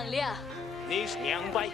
命令。你是两百。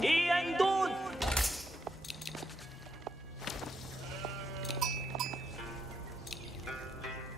一人盾。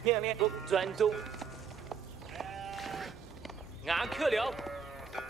命令不尊重。俺去了，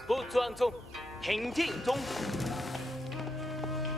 不尊重，平静中。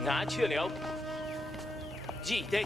俺去了，记得。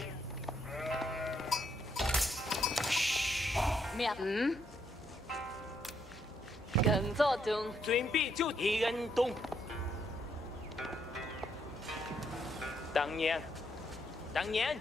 命嗯。工作中，准备就一人动。当年，当年。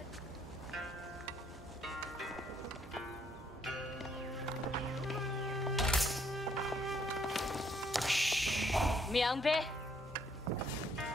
明白。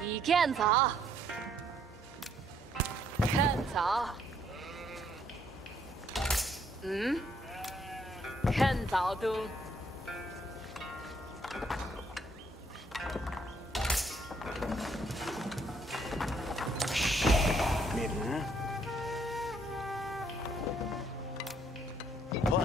一干早，看早。嗯，看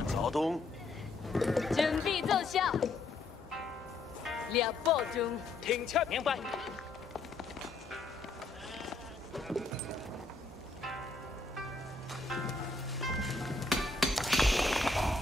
早动。准备奏效，两步中，停车，明白。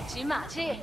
骑马去，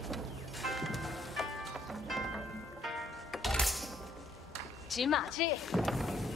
骑马去，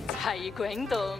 踩滚动。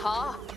好。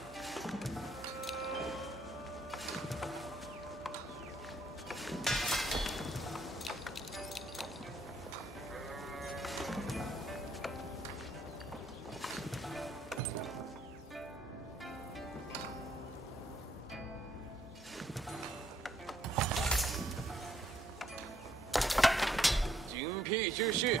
继续。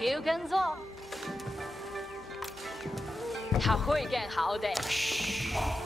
有工作，他会更好的。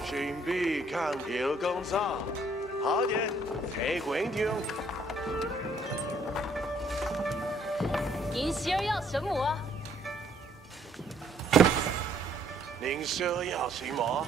准备看有工作，好的，太稳定。您需要什么？您需要什么？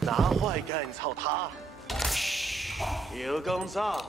拿坏干草他，有工作。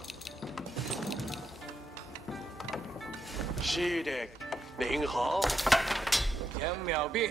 是的，您好。两秒兵。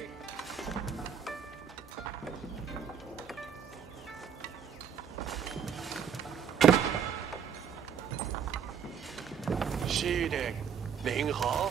是的，您好。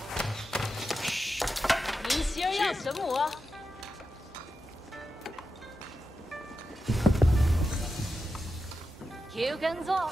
有工作，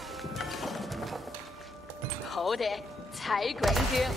好的，才滚去。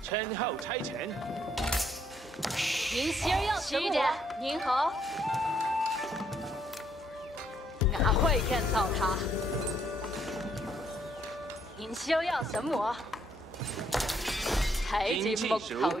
称号差遣。您需要什么？您好。俺会干造它。您需要什么？太兵器极木头手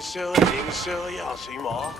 准钉。备。您说您说要什么？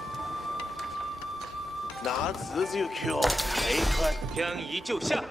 那自就跳太快，天一就下，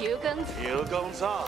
有根有工作，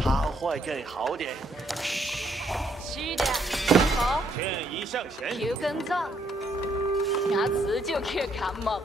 他会更好点。是的，好，天一向前，有根做，俺自就去看木。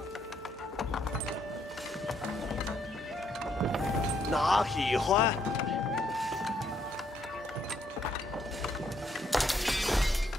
那喜欢，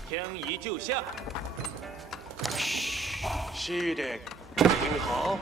天一就下，是的，您好。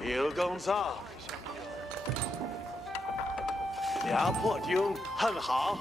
有工作，压迫钉很好。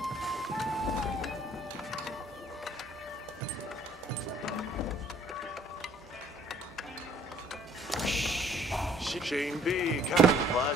신비看管，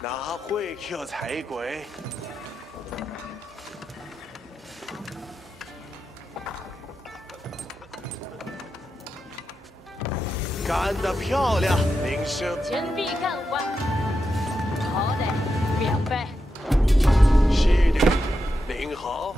哪会叫才鬼？干得漂亮，林生。准备干完。好的，明白。是的，您好。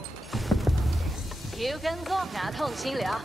有根做，俺痛心了。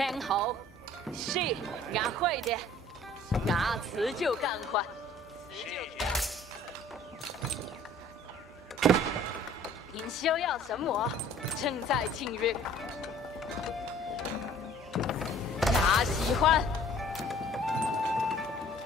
天后，是俺会的，俺自就干活。您需要什么？正在进入。俺喜欢。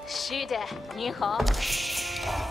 是的，您好。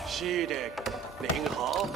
是的，您好。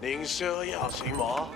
您说要什么？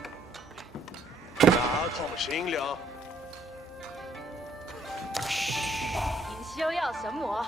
打通心了。您需要什么？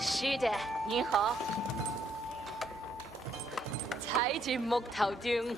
是的，您好。采集木头钉。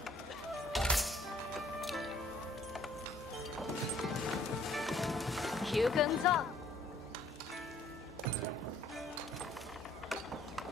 有工作。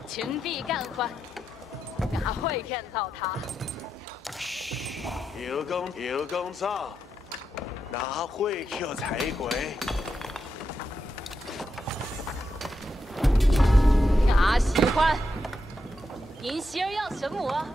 准备干活，俺会骗到它。有工有工作，哪会叫才鬼？俺喜欢。您需要什么？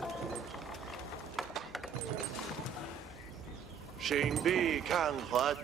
신비看管。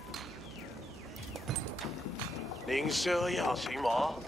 您说要什么？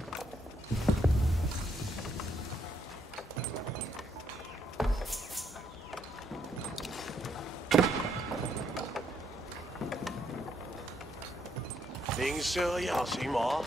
您说要什么？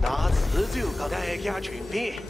那自就搞大家准备。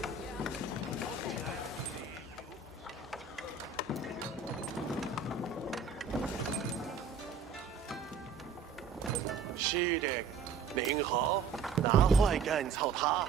是的，您好，拿坏干草他？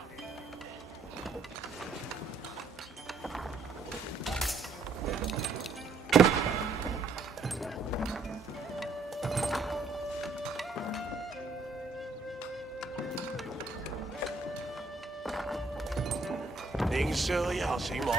您说要行魔？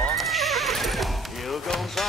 有工作。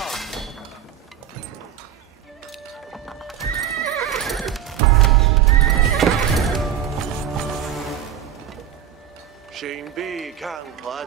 신비看管。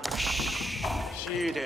是的，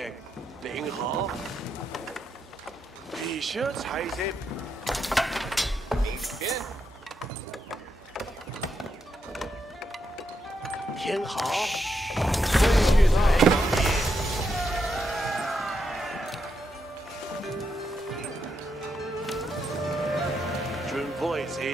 您好。必须采集。边天好。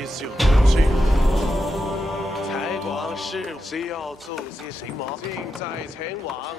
备结束程序。采光时需要做些什么？现在前往。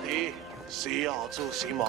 的，需要做什么？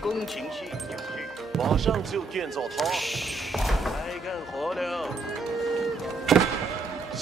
工程系有序，马上就建造它。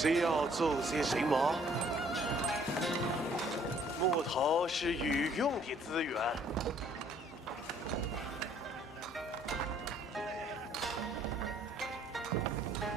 需要做些什么？木头是有用的资源。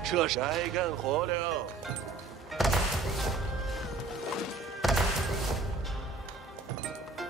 这是爱干活了。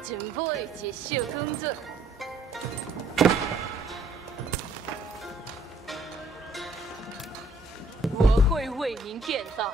准备结束工作。建造。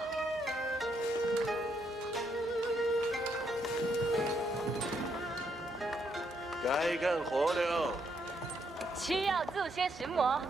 该干活了。需要做些什么？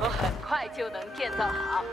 我很快就能建造好。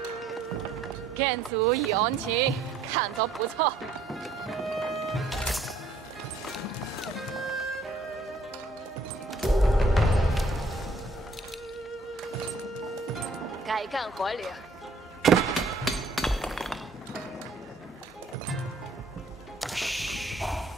建筑引擎看着不错。干活了。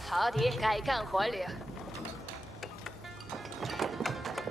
好的，该干活领。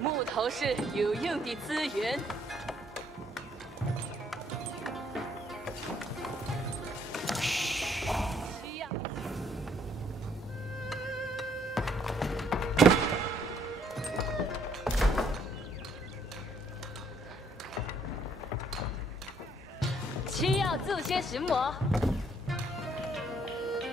木头是有用的资源。需要做些什么？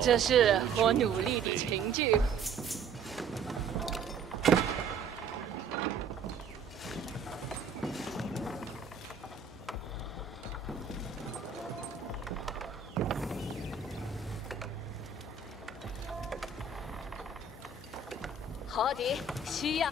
这是我努力的成就。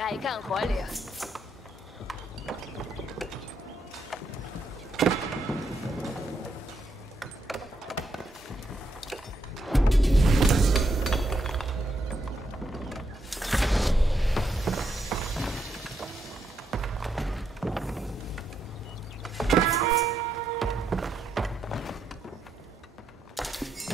该干活了。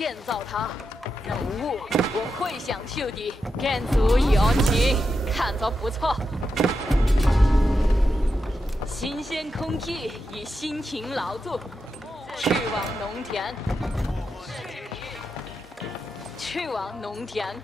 建造它。任务我会享受的，建筑有情看着不错。新鲜空气与辛勤劳作，去往农田，去往农田。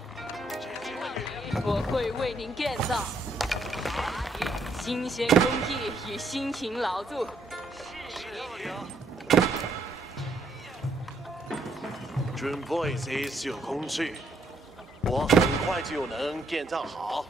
我会为您建造新鲜空气与辛勤劳作。准备这些工具，我很快就能建造好。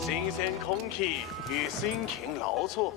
新鲜空气与辛勤劳作，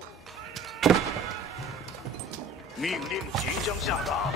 命令即将下达，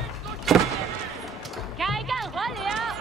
该干活了。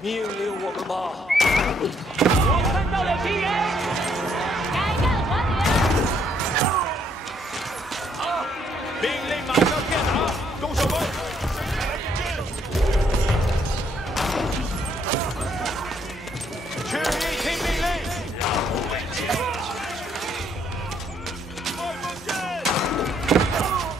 命令我们吧！我看到了敌人！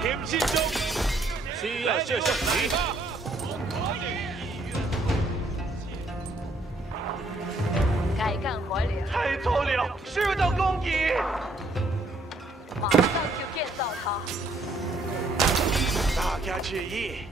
按命令点心中，需要射射击。该干活了，太错了，受到攻击。马上就建造它。大家注意，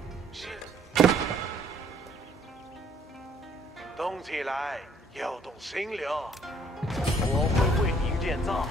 动起来，要动心了。我会为您建造。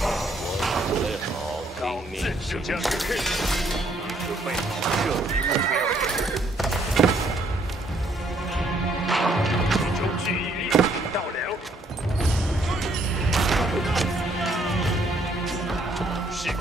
我准备好保命将枪已准备好撤离目标集中注到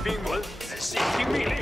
兵仔细听命令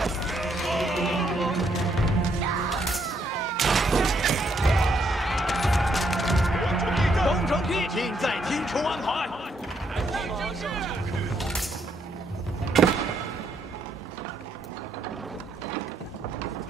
城听在听从安排。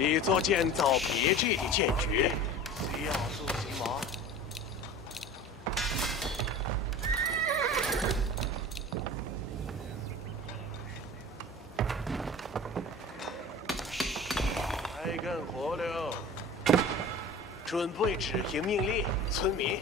一座建造别致的建筑，需要做什么？开干活了，准备执行命令，村民。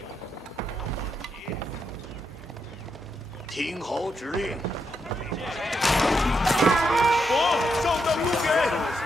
听候指令。我上当路给。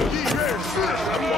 意愿是什么？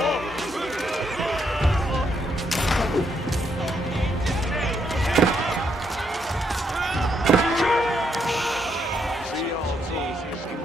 需要做些什么？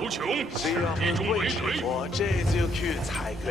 无穷，需要地中为水。我这就去采掘。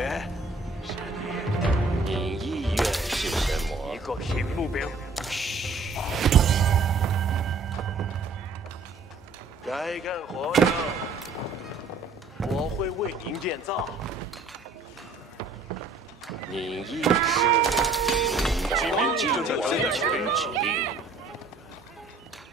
你意愿是什么？一个新目标。该干活了，会为您建造。你意是居民正在完成指令。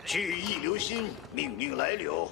去意留心，命令来留，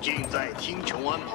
尽在听从安排。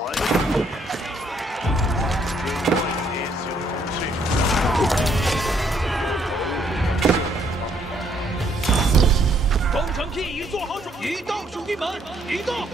工程器已做好准备，移动，兄弟们，移动！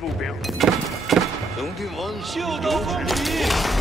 目标。兄弟们，秀刀光里，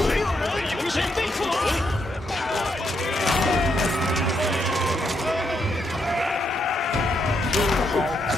没有人有谁被出来？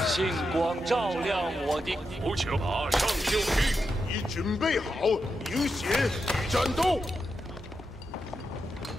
星光照亮我的无求，马上就去。已准备好流血与战斗。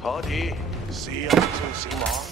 好的，需要做什么？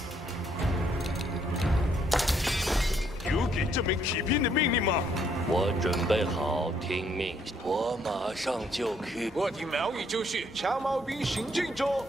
给这名骑兵的命令吗？我准备好听命，我马上就去。我的苗语就是长毛兵行进中，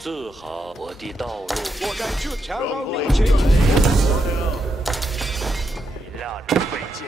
治好我的道路。我该去长毛兵前。俩人会见。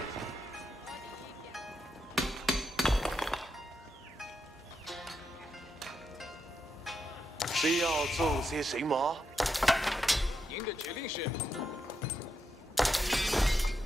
需要做些什么？您的决定是？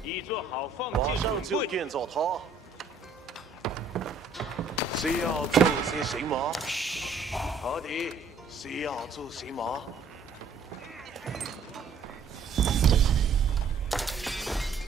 已做好放马上就。建造它。需要做些什么？好的，需要做什么？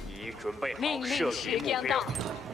已准备好命令射击目标时间到。，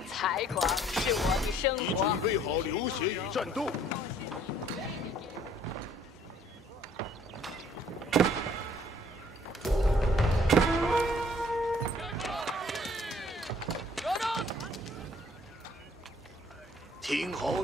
采广是我的生已活准。备好流血与战斗。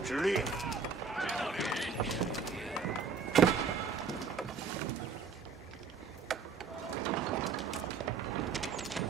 指令。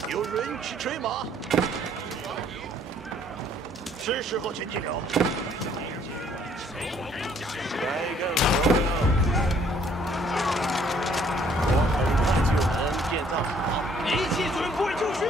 有人去吹马，是时候前进了。该干活。了。我很快就能建造好。一切准备就绪。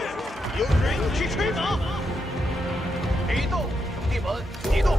有人去吹马，移动，兄弟们，移动。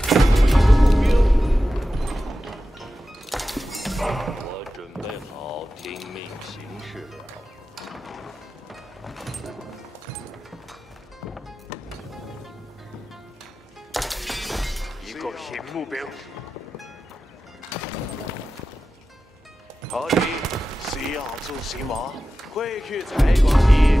什么？会去采广机。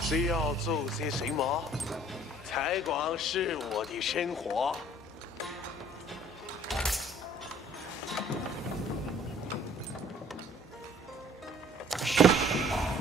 需要做些什么？采广是我的生活。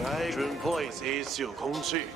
才准备接受工具，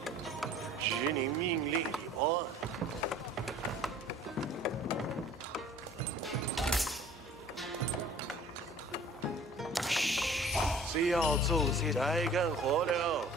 指令命令一般。需要做些来干活了，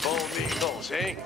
奉命动行，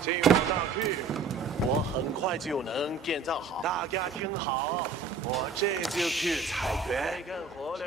进我大区。我很快就能建造好。大家听好，我这就去采掘干活了。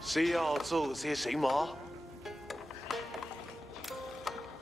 需要做些什么？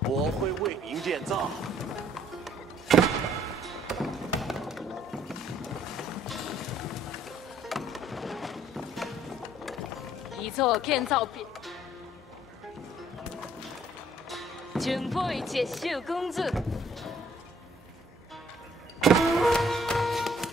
我会为您建造。一座建造品，准备接受工作。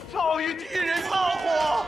遭遇敌人炮火！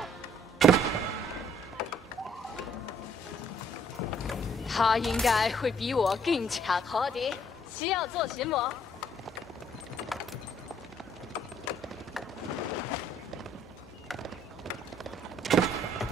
他应该会比我更强。好的，需要做什么？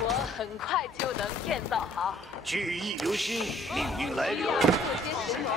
我很快就能建造好。聚义留心，命运来需要了，做些什么？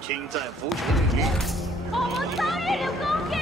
请在服从命令。我们遭遇了攻击。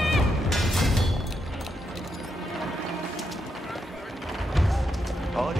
好的，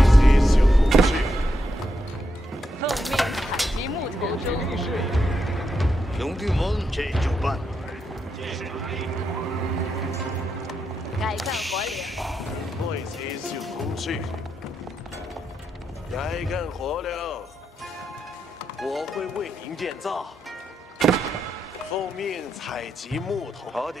命采集木头。好的，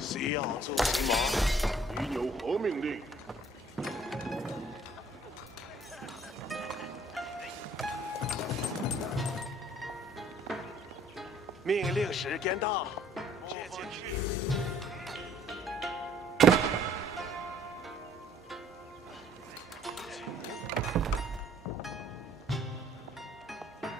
需要做什么？你有何命令？命令时间到，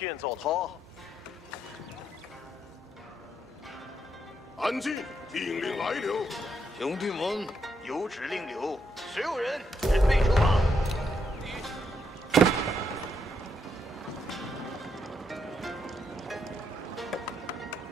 上就建造它。安静！命令来留。兄弟们，有指令留，所有人准备出发。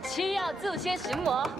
需要做些什么？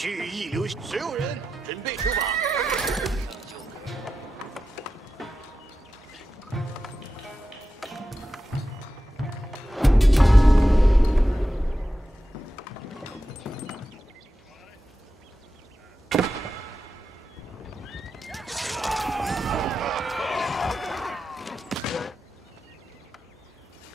聚义留，所有人准备出发。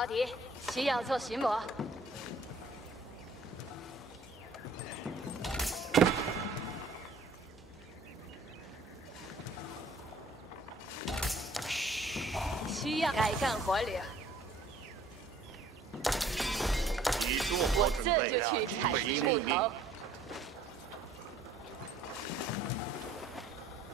好的，需要做什么？需要该干活了，你做我好准备了这就去，采集木头。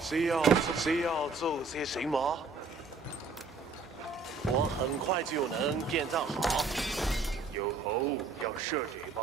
需要需要做些什么？我很快就能建造好。有猴要射水吗？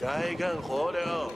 该干活了，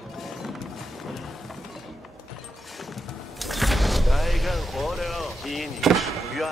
该干活了，依你所愿。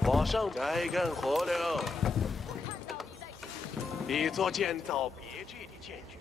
马上该干活了，一座建造别具的建筑。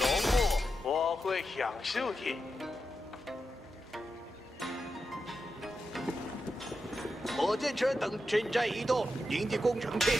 农牧，我会享受的。火箭车等正在移动，营地工程器。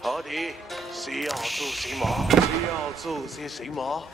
好的，需要做什么？需要做些什么？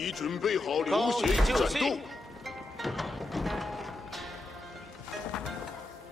已准备好流高血战斗。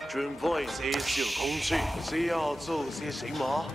准备些小工具，需要做些什么？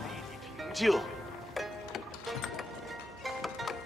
就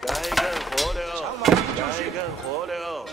该干活了，该干活了。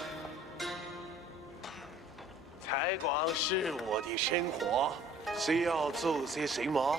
采光是我的生活，需要做些什么？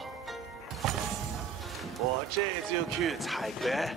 我这就去采掘。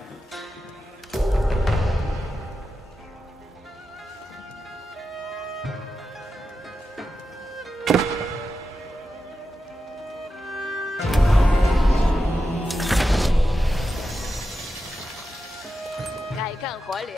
该干活了。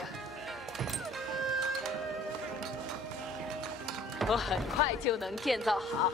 我很快就能建造好。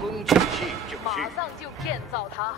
工程器就马。上就建造它。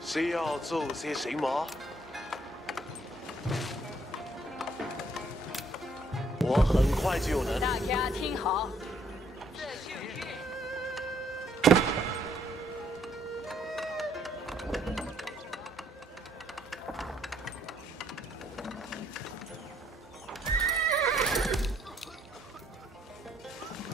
需要做些什么？我很快就能。大家听好，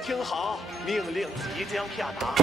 听好，命令即将下达。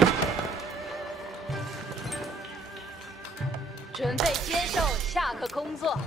准备接受下个工作。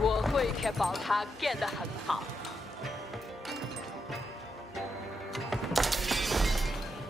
我会确保他干得很好。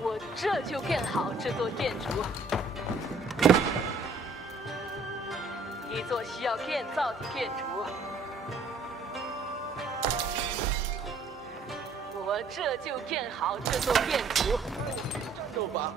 我这就建好这座建筑。一座需要建造的建筑。我这就建好这座建筑。战斗吧。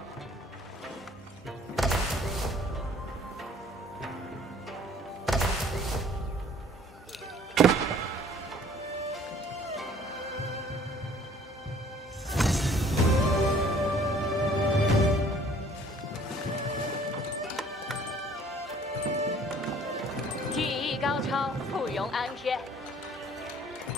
技艺高超，不容安贴。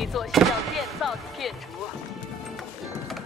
一座需要建造的建筑，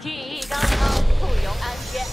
技艺高超，不容安歇。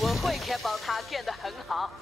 我会确保它建得很好。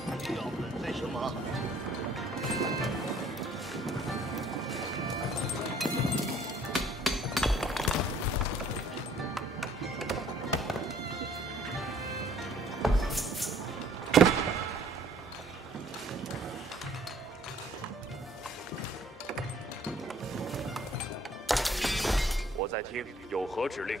有何指令？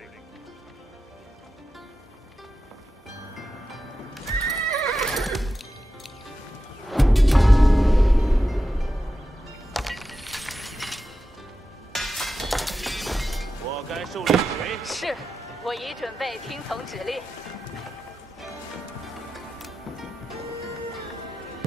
我该受令谁？是，我已准备听从指令。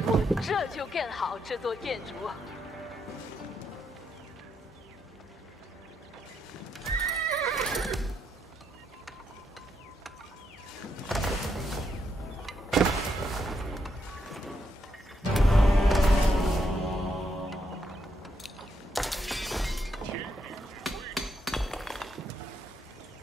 我这就更好制作建筑。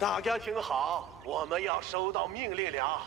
大家听好，我们要收到命令了，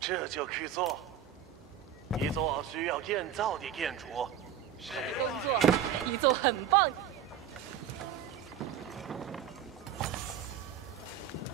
这就去做一座需要建造的建筑。工作，一座很棒。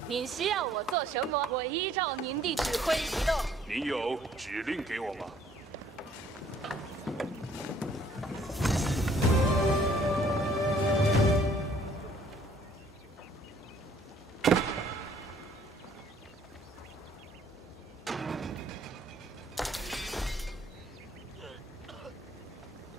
您需要我做什么？我依照您的指挥移动。您有指令给我吗？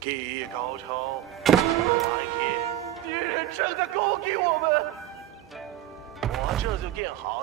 技艺高超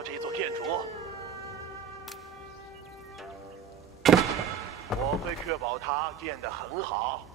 这座建筑，我会确保它建得很好。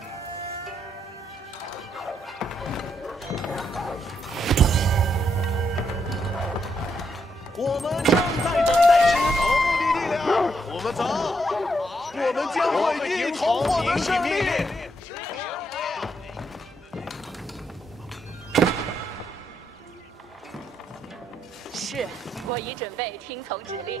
听从指令。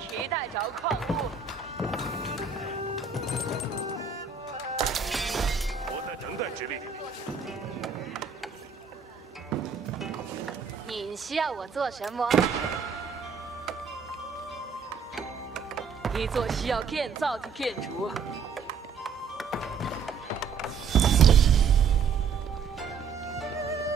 期待着矿物。我在等待指令。你需要我做什么？一座需要建造的建筑。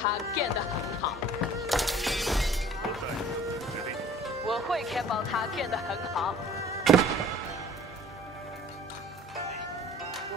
确保它建得很好。我会确保他变得很好。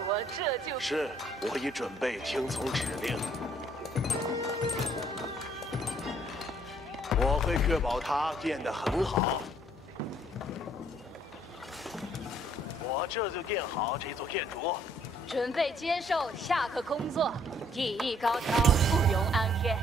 我这就是我已准备听从指令。我会确保他变得很好。我这就建好这座建筑。准备接受下个工作。技艺高超，不容安天。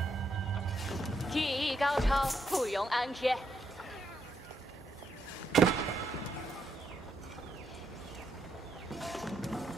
技艺高超，不容安天。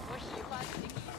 我喜欢你的衣服。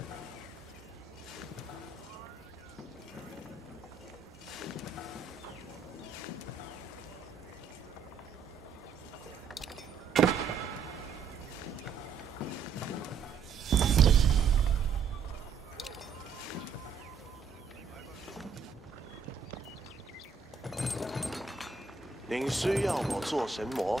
您需要我做什么？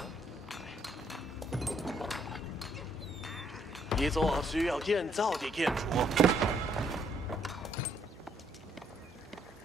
一座需要建造的建筑。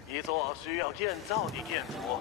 一座需要建造的建筑。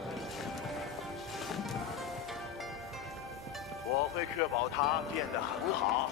我会确保它变得很好。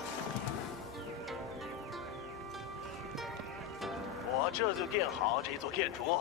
我这就建好这座建筑。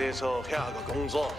接受下个工作。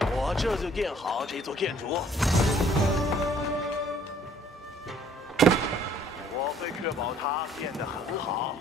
我这就建好这座建筑。我会确保它变得很好。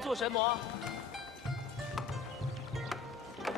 做神魔？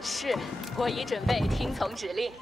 是，我已准备听从指令。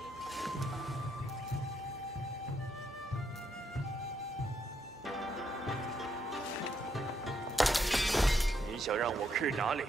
你想让我去哪里？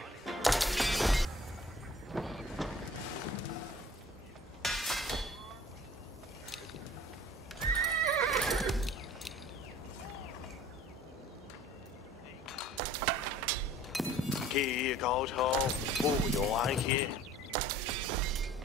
技艺高超，不有安歇。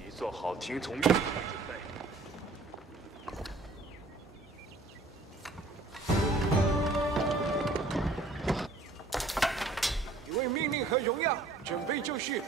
你做好听从命令的准备。你为命令和荣耀，准备就绪。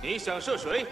你想射谁？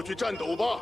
我去战斗吧。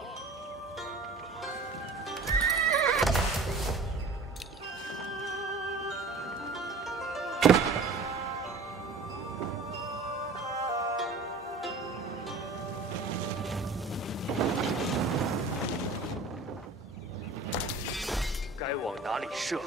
该往哪里射？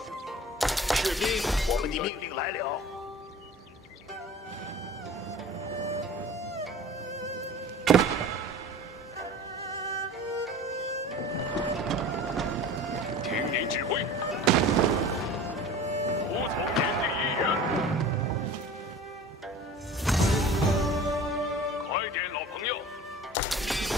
士兵，我们的命令来了。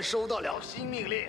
们收到了新命令，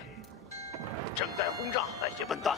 正在轰炸那些笨蛋。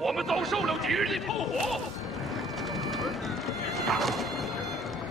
我们遭受了敌人的炮火。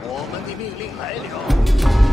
我们的命令来了。